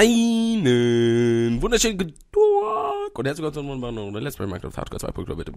Einen wunderschönen Tag und herzlich willkommen zu einer Let's Play Minecraft Hardcore 2.0 mit dem.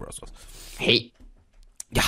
Hey. Ja.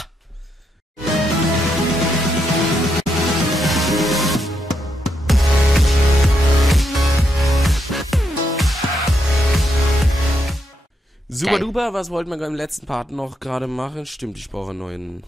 Super Geil. duper, was wollten wir im letzten Part noch gerade machen? Stimmt, ich brauche einen neuen.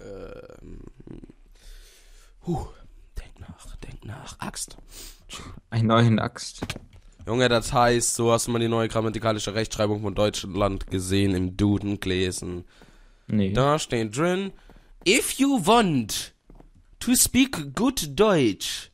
Ähm, huh, denk nach, denk nach. Axt. Einen neuen Axt. Junge, das heißt, so hast du mal die neue grammatikalische Rechtschreibung von Deutschland gesehen, im Duden gelesen. Nee. Da steht drin, if you want to speak good Deutsch,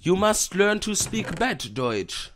you must learn to speak bad Deutsch.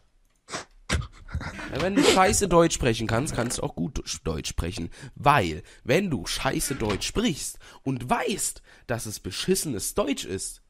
Ja, wenn du scheiße Deutsch sprechen kannst, kannst du auch gut Deutsch sprechen. Weil, wenn du scheiße Deutsch sprichst und weißt, dass es beschissenes Deutsch ist,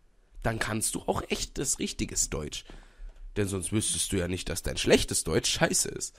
dann kannst du auch echtes, richtiges Deutsch. Denn sonst wüsstest du ja nicht, dass dein schlechtes Deutsch scheiße ist.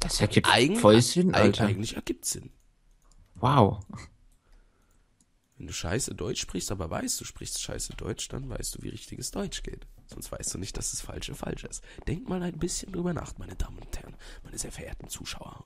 Das ergibt Eigen- voll Sinn, Alter. eigentlich ergibt Sinn. Wow. Wenn du scheiße Deutsch sprichst, aber weißt, du sprichst scheiße Deutsch, dann weißt du, wie richtiges Deutsch geht. Sonst weißt du nicht, dass das Falsche falsch ist. Denk mal ein bisschen drüber nach, meine Damen und Herren, meine sehr verehrten Zuschauer.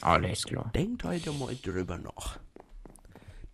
Alles klar. Denkt heute mal drüber nach.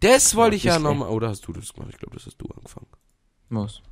Das wollte ich ja nochmal. Oder hast du das gemacht? Ich glaube, das hast du angefangen. Muss.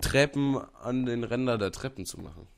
Treppen an den Ränder der Treppen zu machen.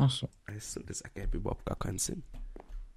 Ach so. Weißt du, das ergäbe überhaupt gar keinen Sinn.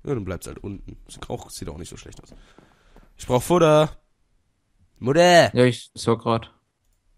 Ja, dann bleibt's halt unten. Sieht auch, sieht auch nicht so schlecht aus. Ich brauch Futter. Mutter! Ja, ich so grad.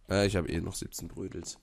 Äh, ich habe eh noch 17 Brödels.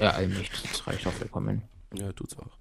Ja, eigentlich. Das reicht auch vollkommen. Ja, tut's auch.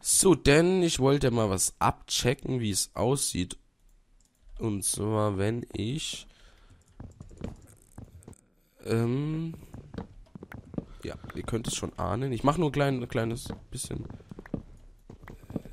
So, denn ich wollte mal was abchecken, wie es aussieht. Und zwar, wenn ich. Ähm. Ja, ihr könnt es schon ahnen. Ich mache nur ein klein, kleines bisschen.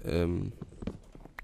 Ähm.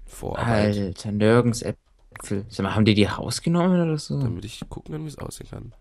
Vorarbeit. Alter, nirgends Äpfel. Sag mal, haben die die rausgenommen oder so? Damit ich gucken kann, wie es aussehen kann.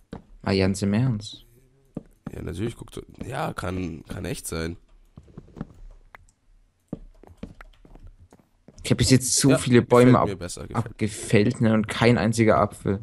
Ah, ganz im Ernst. Ja, natürlich guckt. so- Ja, kann, kann echt sein. Ich habe bis jetzt so Ja, viele Bäume ab, besser, gefällt abgefällt ne, und kein einziger Apfel.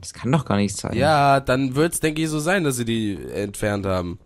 Das kann doch gar nicht sein. Ja, dann wird's, denke ich, so sein, dass sie die entfernt haben.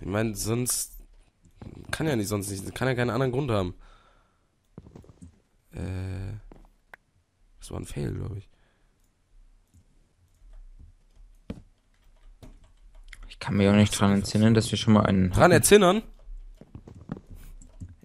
Ich meine, sonst kann ja nicht sonst nicht, kann ja keinen anderen Grund haben. Äh, das war ein Fail, glaube ich. Ich kann mir auch nicht dran entsinnen, dass wir schon mal einen Dran hatten.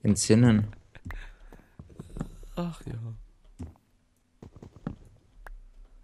Entsinnen. Ach ja.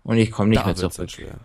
Und ich komme nicht da mehr zurück. schwer.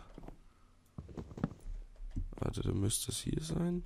Warte, da müsste es hier sein.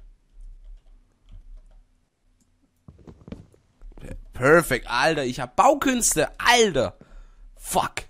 Per- Perfekt, Alter, ich hab Baukünste, Alter. Fuck.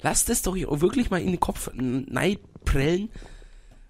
Lass das doch hier wirklich mal in den Kopf nein prellen.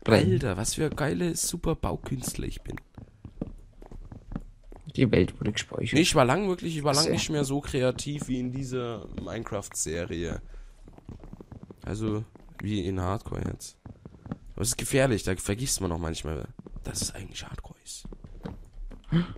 Alter, was für geile super Baukünstler ich bin. Die Welt wurde gespeichert. Nee, ich war lang wirklich, ich war lang nicht mehr so kreativ wie in dieser Minecraft-Serie. Also, wie in Hardcore jetzt. Aber es ist gefährlich, da vergisst man auch manchmal, dass es eigentlich Hardcore ist.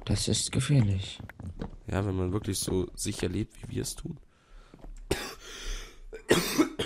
Das ist gefährlich. Ja, wenn man wirklich so sicher lebt, wie wir es tun.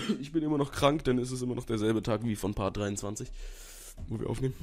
Ich bin immer noch krank, dann ist es immer noch derselbe Tag wie von Part 23, wo wir aufnehmen.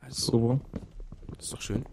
Also, So. das ist doch schön.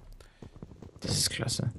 Das ist klasse.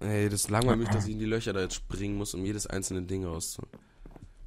Ey, das langweilt mich, dass ich in die Löcher da jetzt springen muss, um jedes einzelne Ding rauszuholen.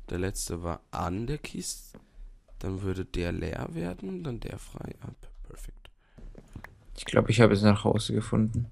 Der letzte war an der Kiste. Dann würde der leer werden und dann der frei. Ah, per- perfekt. Ich glaube, ich habe es nach Hause gefunden.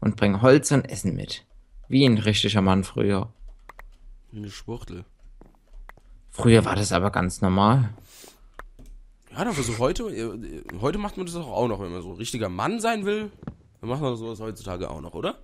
Und bringe Holz und Essen mit. Wie ein richtiger Mann früher. Eine Schwuchtel. Früher war das aber ganz normal. Ja, aber so heute, äh, heute macht man das auch noch, wenn man so ein richtiger Mann sein will. Dann macht man sowas heutzutage auch noch, oder?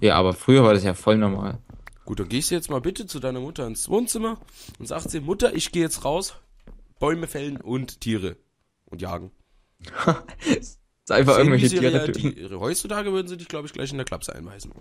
Ja, aber früher war das ja voll normal. Gut, dann gehst du jetzt mal bitte zu deiner Mutter ins Wohnzimmer und sagst dir, Mutter, ich gehe jetzt raus, Bäume fällen und Tiere und jagen. ist einfach irgendwelche Tiere die, Heutzutage würden sie dich, glaube ich, gleich in der Klapse einweisen.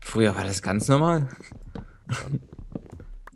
Früher war das ganz normal.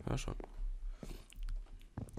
Ja, schon.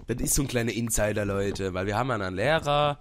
Das ist so ein kleiner Insider, Leute, weil wir haben ja einen Lehrer,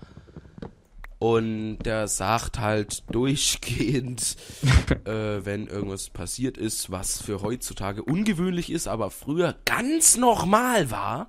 Und der sagt halt durchgehend, äh, wenn irgendwas passiert ist, was für heutzutage ungewöhnlich ist, aber früher ganz normal war,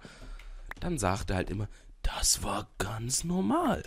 dann sagt er halt immer, das war ganz normal.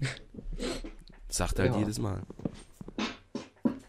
Sagt er halt Ja. jedes Mal.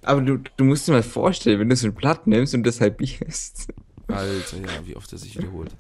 Aber du, du musst dir mal vorstellen, wenn du so ein Blatt nimmst und das halbierst. Alter, ja, wie oft er sich wiederholt.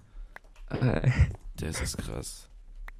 Das ist krass.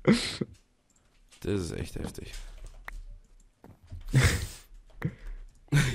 Das ist echt heftig.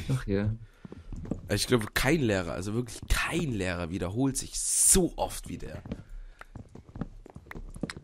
Ach ja. Ich glaube, kein Lehrer, also wirklich kein Lehrer wiederholt sich so oft wie der.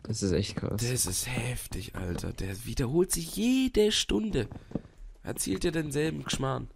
Das ist echt krass. Das ist heftig, Alter. Der wiederholt sich jede Stunde. Erzählt er denselben Geschmarrn.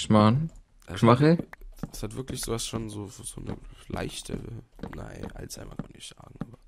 Schmarrn? Also, Schmachel? Das hat wirklich sowas schon so, so eine leichte, nein, Alzheimer kann ich sagen, aber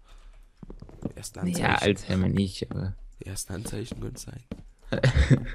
ersten Anzeichen, Ja, Alzheimer nicht, aber. die ersten Anzeichen können es sein.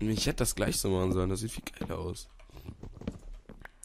ich hätte das gleich so machen sollen, das sieht viel geiler aus.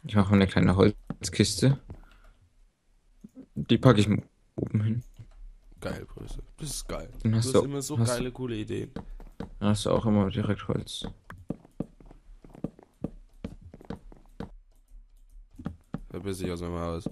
Ich mache eine kleine Holzkiste. Die packe ich oben hin. Geil, Größe. Das ist geil. Dann Du hast hast du- immer so hast- geile, coole Ideen. Hast du auch immer direkt Holz. Verpiss dich aus meinem Haus.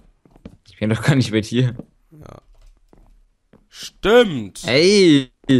Ich bin doch gar nicht bei dir. Ja. Stimmt! Ey! so,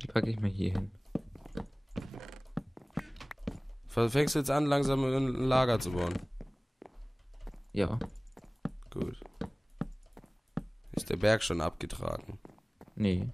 die packe ich mal hier hin. Fängst du jetzt an, langsam ein Lager zu bauen? Ja. Gut. Ist der Berg schon abgetragen? Nee.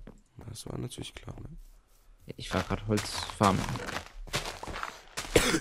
Das war natürlich klar, ne? Ich war gerade Holz farmen.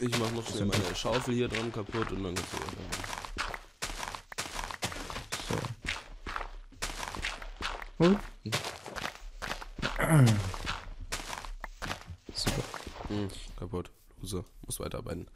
Ich mach noch schnell meine Schaufel hier dran kaputt und dann geht's weiter. So. Ui. Super. Hm, kaputt. Loser. Muss weiterarbeiten.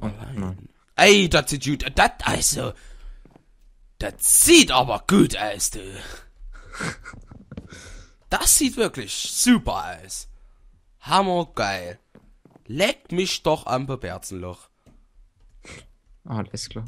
Und nein. Ey, das sieht gut. Das also. Das sieht aber gut aus, du. Das sieht wirklich super aus. Hammergeil. Leckt mich doch am Beberzenloch. Ah, alles klar.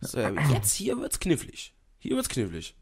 So, jetzt hier wird's knifflig. Hier wird's knifflig.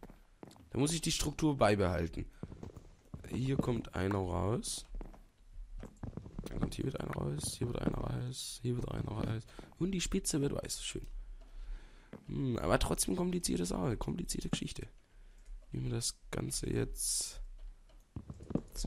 Da muss ich die Struktur beibehalten. Hier kommt einer raus. Dann kommt hier wieder einer raus. Hier wird einer raus. Hier wird einer raus. Und die Spitze wird weiß. Schön. Hm, aber trotzdem komplizierte Sache. Komplizierte Geschichte. Wie man das Ganze jetzt.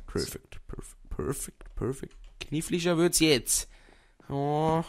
Perfekt, perfekt, perfekt, perfekt. Kniffliger wird's jetzt. Oh,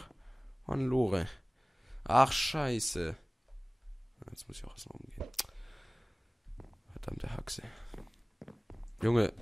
Mann, Lore. Ach, scheiße. Jetzt muss ich auch erstmal umgehen. Verdammte Haxe. Junge,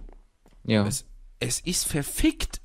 Ja. es, es ist verfickt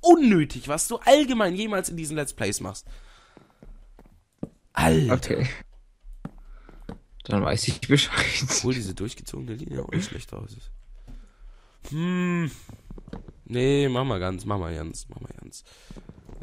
unnötig, was du allgemein jemals in diesen Let's Plays machst. Alter. Okay. Dann weiß ich Bescheid. Obwohl diese durchgezogene Linie auch nicht schlecht aus ist. Hm. Nee, mach mal ganz, mach mal ganz, mach mal ganz.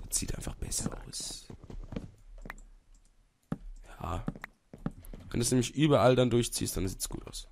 Das sieht einfach besser aus. Ja. Wenn du es nämlich überall dann durchziehst, dann sieht's gut aus.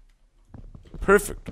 Perfekt.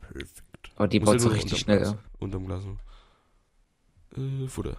Perfekt. Aber die baut ja so richtig schnell Glas- auf. Unterm Glas. noch. Äh, Futter.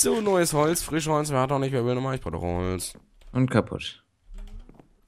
So, neues Holz, frisches Holz, wer hat auch nicht, wer will nochmal, ich brauche doch Holz. Und kaputt.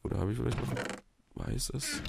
Oder habe ich vielleicht noch weißes?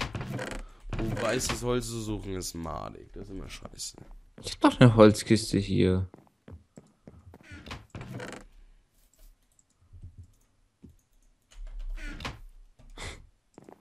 Oh, weißes Holz zu suchen ist madig, das ist immer scheiße. Ich hab doch eine Holzkiste hier.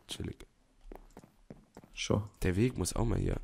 Chillig. Schon. Der Weg muss auch mal hier.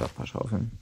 So, paar Schaufeln.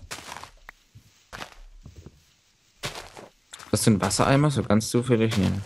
Hast du einen Wassereimer? So ganz zufällig nehmen.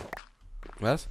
Was?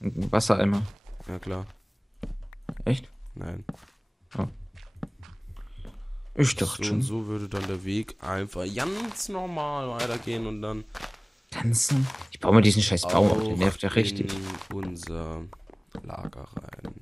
Ein Wassereimer. Ja klar. Echt? Nein. Ich So dachte und schon. so würde dann der Weg einfach ganz normal weitergehen und dann Ganz. Ich baue mal diesen scheiß Baum auf, der nervt ja richtig. in unser Lager rein.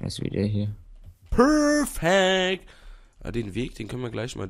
Der ist wieder hier. Perfekt! Den Weg, den können wir gleich mal,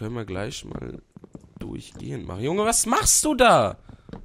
können wir gleich mal durchgehen machen. Junge, was machst du da?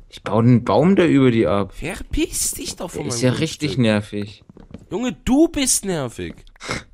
Ich baue einen Baum da über die ab. Verpiss dich doch von Der ist ja richtig Grundstück. nervig. Junge, du bist nervig.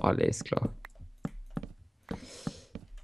Oh, alles klar.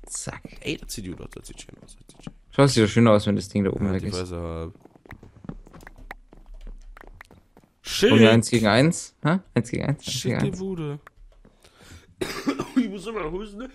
Zack. Ey, das sieht gut aus, das sieht schön aus. Das sieht schön. Schaut sieht doch schön aus, wenn das Ding da oben Halt weg ist. Fresse ab. Und wir eins Shit. gegen eins? Hä? Eins gegen eins? Eins gegen Schicke eins? Bude. ich muss immer husten.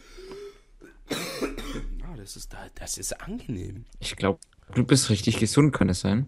Das ist, da- das ist angenehm. Ich glaube, du bist richtig gesund, kann es sein?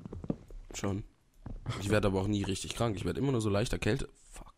Schon. Ich werde aber auch nie richtig krank. Ich werde immer nur so leicht erkältet. Fuck.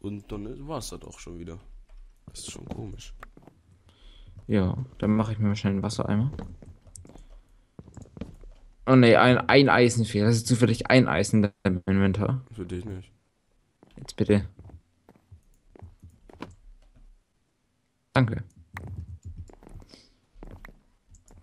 Und dann war es das auch schon wieder. Das ist schon komisch. Ja, dann mache ich mir mal schnell einen Wassereimer. Oh ne, ein, ein Eisen fehlt. Das ist zufällig ein Eisen in deinem Inventar. Für dich nicht. Jetzt bitte. Danke.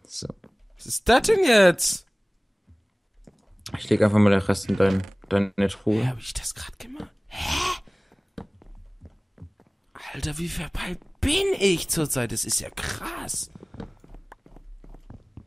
So. Was ist das denn jetzt? Ich lege einfach mal den Rest in dein, deine Hä, Truhe. hab ich das gerade gemacht? Hä? Alter, wie verpeilt bin ich zurzeit? Das ist ja krass.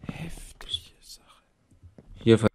Heftige Sache. Hier. ver-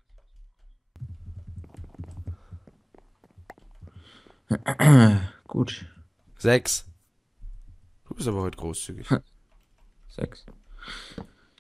Gut. Sechs. Du bist aber heute großzügig. Sechs.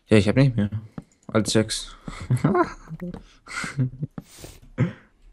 Ja, ich habe nicht mehr. Als sechs.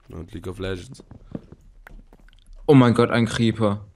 Und League of Legends. Oh mein Gott, ein Creeper.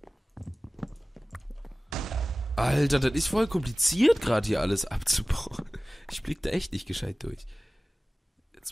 Alter, das ist voll kompliziert, gerade hier alles abzubauen. Ich blick da echt nicht gescheit durch.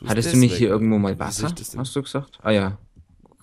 Hattest du nicht weg. hier irgendwo mal Wasser? Hast du gesagt? Ah ja.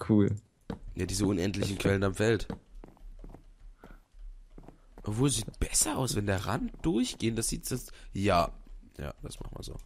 Cool. Ja, diese unendlichen Quellen am Feld. Obwohl, sieht besser aus, wenn der Rand durchgehen. Das sieht das. Ja. Ja, das machen wir so.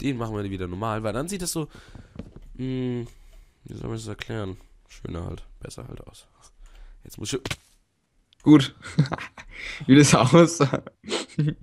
Den machen wir wieder normal, weil dann sieht das so. Mh, wie soll man das erklären? Schöner halt. Besser halt aus. Jetzt muss ich. Gut. Wie das aussah.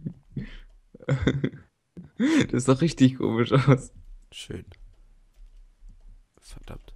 das sah richtig komisch aus. Schön. Verdammt.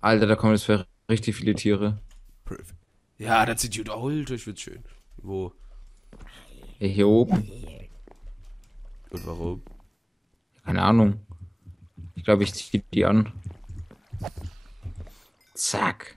Alter, da kommen jetzt für richtig viele Tiere. Perfekt. Ja, das sieht gut aus. Ich find's schön. Wo? Hier oben. Und warum? Keine Ahnung. Ich glaube, ich ziehe die an. Zack.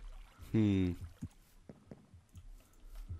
Hm.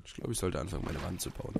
Ich glaube, ich sollte anfangen, meine Wand zu bauen.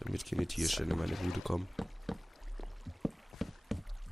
Damit keine Tierstände in meine Bude kommen.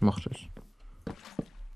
Mach das.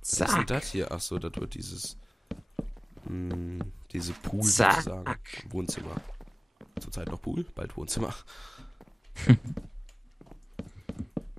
Was ist denn Zack. das hier? Achso, das wird dieses. Hm, diese Pool Zack. sozusagen. Wohnzimmer. Zurzeit noch Pool, bald Wohnzimmer.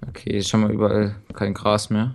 Okay, schon mal überall kein Gras mehr.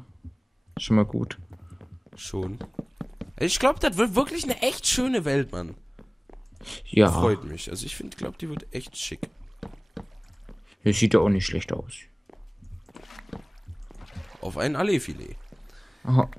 Schon mal gut. Schon. Ich glaube, das wird wirklich eine echt schöne Welt, Mann. Ja, Freut mich. Also ich finde, glaube, die wird echt schick. das sieht ja auch nicht schlecht aus. Auf ein Allee-Filet. Aha.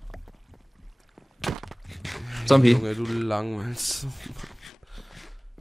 Zombie. Junge, du langweilst.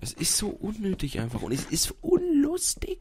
Es ist so unnötig einfach und es ist unlustig.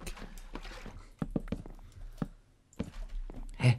Hä?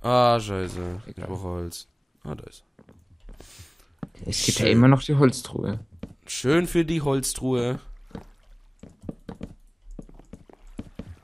Ah, scheiße. Ich brauche Holz. Ah, da ist. Es gibt ja Schön. immer noch die Holztruhe. Schön für die Holztruhe.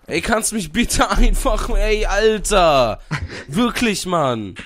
Ey, kannst mich bitte einfach, ey, Alter. Wirklich, Mann.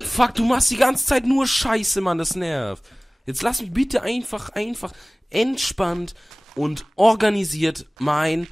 Fuck, du machst die ganze Zeit nur Scheiße, Mann, das nervt. Jetzt lass mich bitte einfach, einfach entspannt und organisiert mein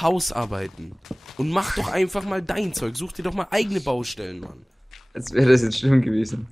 Haus arbeiten. Und mach doch einfach mal dein Zeug. Such dir doch mal eigene Baustellen, Mann. Als wäre das jetzt schlimm gewesen.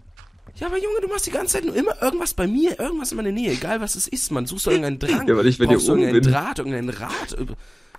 Ja, aber Junge, du machst die ganze Zeit nur immer irgendwas bei mir, irgendwas in meiner Nähe, egal was es ist, man. Suchst du irgendeinen Drang, Ja, weil ich bei dir brauchst du oben irgendeinen bin. Draht, irgendeinen Rat. über-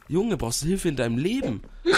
Junge, brauchst du Hilfe in deinem Leben.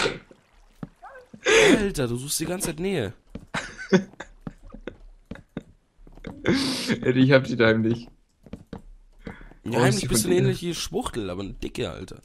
Alter, du suchst die ganze Zeit Nähe. Ich hab die da nicht. Ja, Oh, heimlich bist du eine ähnliche Schwuchtel, aber eine dicke, Alter.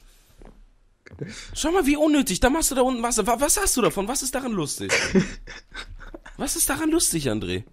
Schau mal, wie unnötig. Da machst du da unten was. Wa- Was hast du davon? Was ist daran lustig? Was ist daran lustig, André?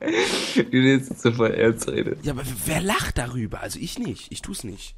Du jetzt so voll ernst redest. Ja, aber wer lacht darüber? Also ich nicht. Ich tu's nicht.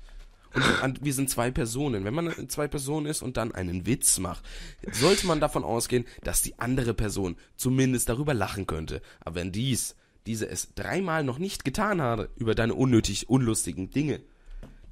Und wir sind zwei Personen. Wenn man zwei Personen ist und dann einen Witz macht, sollte man davon ausgehen, dass die andere Person zumindest darüber lachen könnte. Aber wenn dies, diese es dreimal noch nicht getan habe über deine unnötig unlustigen Dinge,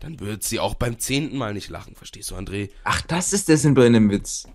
dann wird sie auch beim zehnten Mal nicht lachen. Verstehst du, André? Ach, das ist der Sinn bei einem Witz.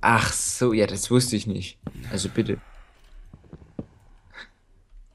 Ach so, ja, das wusste ich nicht. Also bitte.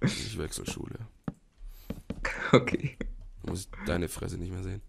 Ich wechsle Schule. Okay. Muss ich deine Fresse nicht mehr sehen.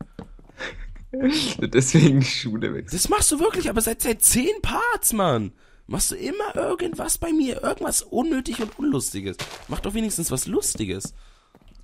Deswegen Schule wechseln. Das machst du wirklich, aber seit, seit zehn Parts, Mann. Machst du immer irgendwas bei mir, irgendwas unnötig und unlustiges. Mach doch wenigstens was Lustiges.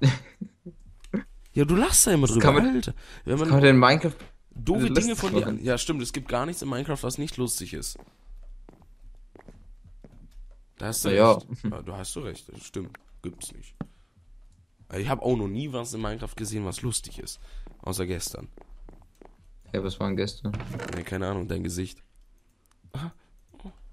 ja, du lachst da immer drüber, kann man- Alter. Wenn Kann man man denn in Minecraft. doofe lustig Dinge von dir an. Ja, stimmt, es gibt gar nichts in Minecraft, was nicht lustig ist. Da hast du Ja. recht. Ja, du hast du recht, das stimmt. Gibt's nicht. Also Ich habe auch noch nie was in Minecraft gesehen, was lustig ist. Außer gestern. Ja, was war denn gestern? Nee, keine Ahnung, dein Gesicht.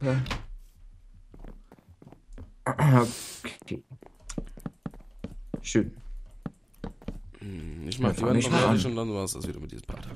Ja. Okay. Schön. Ich mach die Wand nicht noch mal und dann war's das wieder mit diesem Part.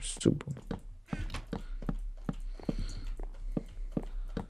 Super.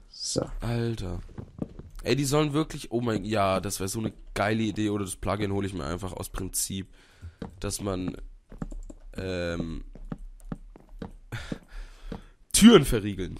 So. Alter. Ey, die sollen wirklich, oh mein, ja, das wäre so eine geile Idee oder das Plugin hole ich mir einfach aus Prinzip, dass man ähm, Türen verriegeln,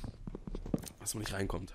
dass man nicht reinkommt.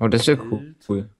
Oh, das ist ja cool. cool.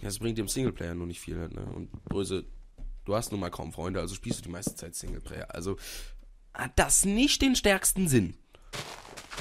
Ja, das bringt dem Singleplayer nur nicht viel halt, ne? Und Bröse, du hast nun mal kaum Freunde, also spielst du die meiste Zeit Singleplayer. Also hat das nicht den stärksten Sinn.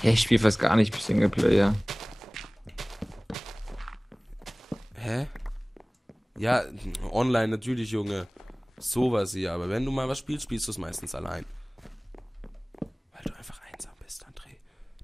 Ja, ich spiele fast gar nicht Singleplayer. Hä? Ja, online natürlich, Junge. Sowas hier, aber wenn du mal was spielst, spielst du es meistens allein. Weil du einfach einsam bist, André.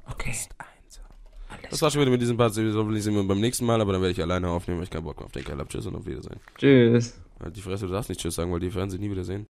Okay. Bist einsam. Das war schon wieder mit diesem Part. Hoffentlich sehen wir uns beim nächsten Mal, aber dann werde ich alleine aufnehmen, weil ich keinen Bock mehr auf den Keller habe. Tschüss und auf Wiedersehen. Tschüss. Halt die Fresse, du darfst nicht Tschüss sagen, weil die werden sie nie wieder sehen.